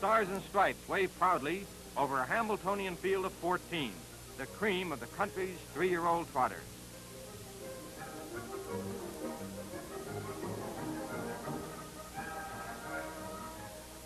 stars and stripes wave proudly over a Hambletonian field of 14, the cream of the country's three-year-old trotters.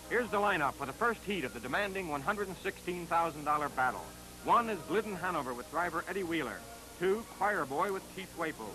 Here's the lineup for the first heat of the demanding $116,000 battle. One is Glidden Hanover with driver Eddie Wheeler. Two, Choir Boy with Keith Waples.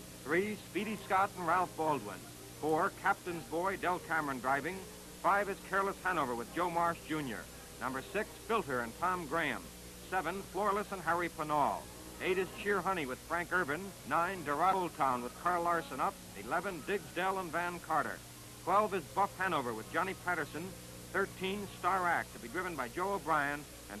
Three, Speedy Scott and Ralph Baldwin. Four, Captain's Boy, Del Cameron driving. Five is Careless Hanover with Joe Marsh Jr. Number six, Filter and Tom Graham. Seven, Florlis and Harry Pownall. Eight is Cheer Honey with Frank Ervin. Nine, Dorado Town with Carl Larson up. Eleven, Diggs Dell and Van Carter. Twelve is Buff Hanover with Johnny Patterson. Thirteen, Star Act to be driven by Joe O'Brien. And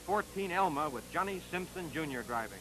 fourteen, Elma with Johnny Simpson Jr. driving.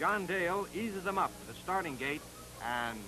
John Dale eases them up to the starting gate, and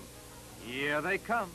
here they come.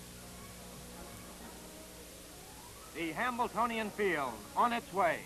The Hambletonian field on its way.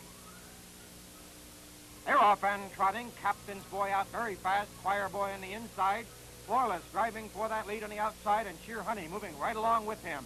They're off and trotting. Captain's boy out very fast. Choir boy on the inside. Florlis driving for that lead on the outside, and Cheer Honey moving right along with him.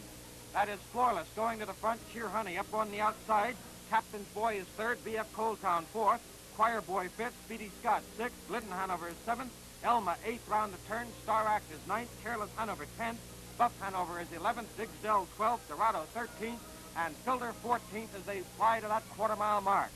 That is Florlis going to the front. Cheer Honey up on the outside. Captain's boy is third. B.F. Coaltown fourth. Choir boy fifth. Speedy Scott sixth. Glidden Hanover seventh. Elma, eighth round the turn. Star Act is ninth. Careless Hanover, tenth. Buff Hanover is eleventh. Diggsdale, twelfth. Dorado, thirteenth. And Filter, fourteenth, as they fly to that quarter mile mark.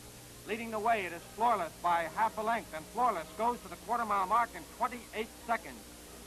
Leading the way, it is Florlis by half a length, and Florlis goes to the quarter mile mark in 28 seconds.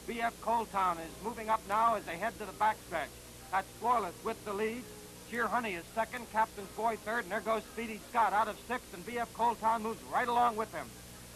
B.F. Coaltown is moving up now as they head to the backstretch. That's Florlis with the lead. Cheer Honey is second, Captain's Boy third, and there goes Speedy Scott out of sixth, and B.F. Coaltown moves right along with him.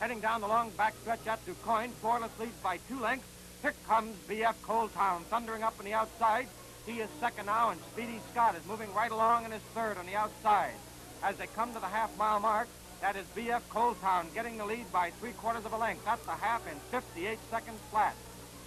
Heading down the long backstretch at DuQuoin, Florlis leads by two lengths. Here comes B.F. Coaltown, thundering up on the outside. He is second now, and Speedy Scott is moving right along and is third on the outside. As they come to the half-mile mark, that is B.F. Coaltown getting the lead by three quarters of a length. That's the half in 58 seconds flat.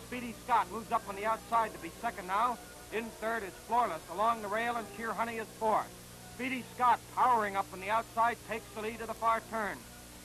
Speedy Scott moves up on the outside to be second now. In third is Florlis along the rail, and Cheer Honey is fourth. Speedy Scott, powering up on the outside, takes the lead to the far turn.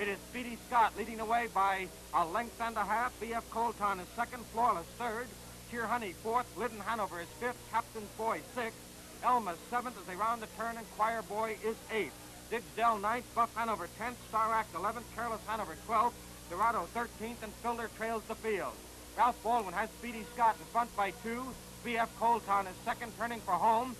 It is Speedy Scott leading the way by a length and a half. B.F. Coaltown is second, Florlis third. Cheer Honey fourth. Glidden Hanover is fifth. Captain's Boy sixth. Elma seventh as they round the turn, and Choir Boy is eighth. Diggsdale ninth. Buff Hanover tenth. Star Act eleventh. Careless Hanover twelfth. Dorado thirteenth, and Filter trails the field. Ralph Baldwin has Speedy Scott in front by two. B.F. Coaltown is second, turning for home,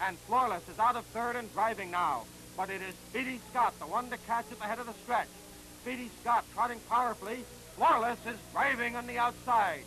and Florlis is out of third and driving now. But it is Speedy Scott, the one to catch at the head of the stretch. Speedy Scott trotting powerfully. Florlis is driving on the outside.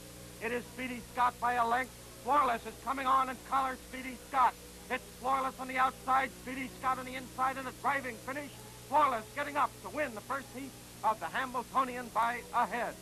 It is Speedy Scott by a length. Florlis is coming on and collared Speedy Scott. It's Florlis on the outside, Speedy Scott on the inside, and a driving finish. Florlis getting up to win the first heat of the Hambletonian by a head.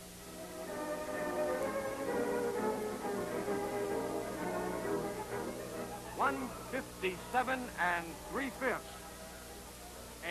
One fifty-seven and three fifths.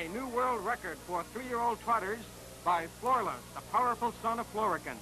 A new world record for three-year-old trotters by Florlis, the powerful son of Florican.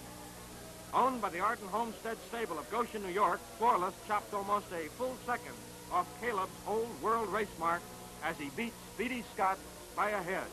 Owned by the Arden Homestead Stable of Goshen, New York, Florlis chopped almost a full second off Caleb's old world race mark as he beat Speedy Scott by a head.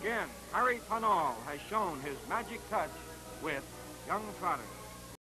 Again, Harry Pownall has shown his magic touch with young trotters.